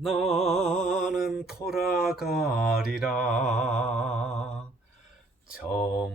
나는 돌아가리라. 저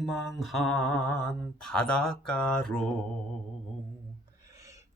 망망한 바닷가로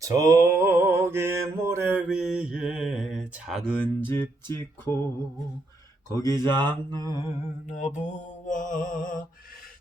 저기 모래 위에 작은 집 짓고 거기 잡는 어부와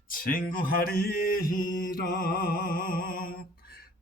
친구하리라.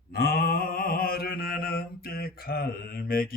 나 른한 빛갈매기.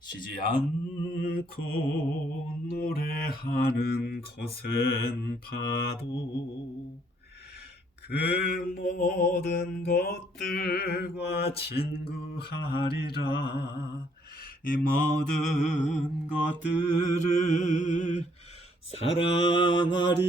쉬지 않고 노래하는 것은 파도. 그 모든 것들과 친구하리라. 이 모든 것들을 사랑하리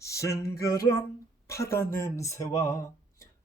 싱그런 바다 냄새와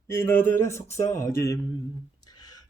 인어들의 속삭임.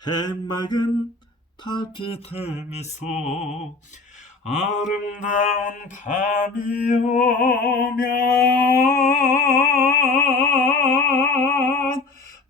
해맑은 달빛의 미소. 아름다운 밤이 오면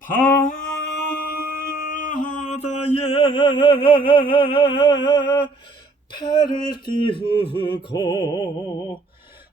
바다에 배를 띄우고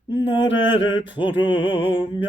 노래를 부르며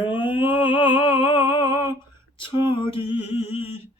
저기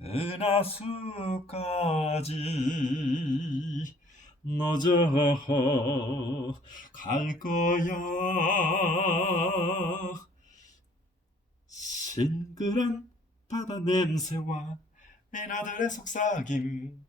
은하수까지 너저 갈 거야. 싱그런 바다 냄새와 인아들의 속삭임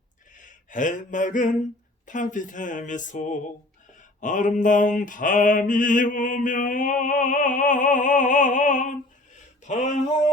해맑은 달빛의 미소 아름다운 밤이 오면 바다에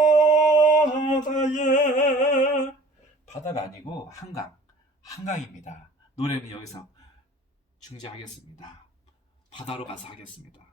바다가 아니고 한강, 한강입니다. 노래는 여기서 중지하겠습니다. 바다로 가서 하겠습니다.